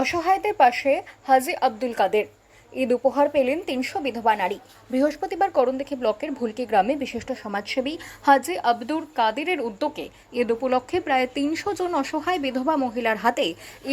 অসহায়দের পাশে হাজি আব্দুল কাদের। ঈদ উপহার পেলেন তিনশো বিধবা নারী। বৃহস্পতিবার করণদেখি ব্লকের ভুলকি গ্রামে বিশিষ্ট সমাজসেবী হাজি আব্দুল কাদেরের উদ্যোগে ঈদ উপলক্ষে প্রায় তিনশো জন অসহায় বিধবা মহিলার হাতে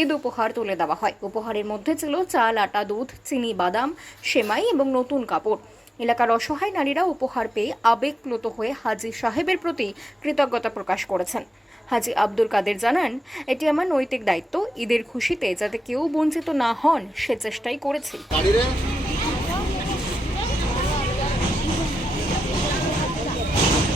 ঈদ উপহার তুলে দেওয়া হয়। উপহারের মধ্যে ছিল চাল, আটা, দুধ, চিনি, বাদাম, সেমাই এবং নতুন কাপড়। এলাকার অসহায় নারীরা উপহার পেয়ে আবেগপ্লুত হয়ে হাজি সাহেবের প্রতি কৃতজ্ঞতা প্রকাশ করেছেন। হাজি আব্দুল কাদের জানান, এটি আমার নৈতিক দায়িত্ব। ঈদের খুশিতে যাতে কেউ বঞ্চিত না হন, সে চেষ্টাই করেছি।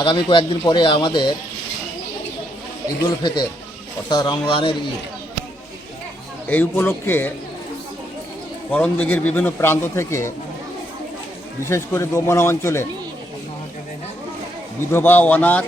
আগামী কয়েকদিন পরে আমাদের ঈদুল ফেতের, অর্থাৎ রমজানের ঈদ। এই উপলক্ষে করণদিঘির বিভিন্ন প্রান্ত থেকে, বিশেষ করে দমনা অঞ্চলের বিধবা অনাথ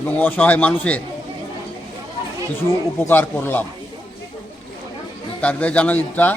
এবং অসহায় মানুষের কিছু উপকার করলাম। তাদের যেন ঈদটা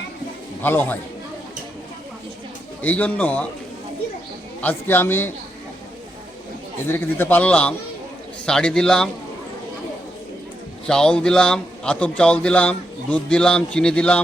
ভালো হয়। এই জন্য আজকে আমি এদেরকে দিতে পারলাম, শাড়ি দিলাম, চাউল দিলাম, আতপ চাউল দিলাম, দুধ দিলাম, চিনি দিলাম,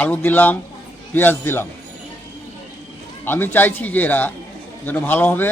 আলু দিলাম, পেঁয়াজ দিলাম। আমি চাইছি যে এরা যেন ভালোভাবে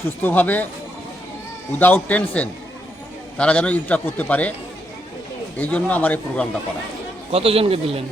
সুস্থভাবে উইদাউট টেনশন তারা যেন ঈদটা করতে পারে এই জন্য আমার এই প্রোগ্রামটা করা। কতজনকে দিলেন?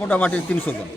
মোটামুটি তিনশো জন।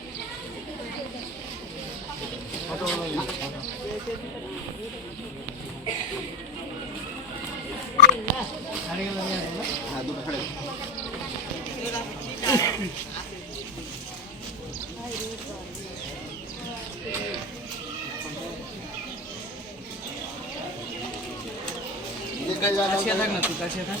কাছে থাক না তুই কাছে থাক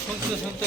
শুনতে শুনতে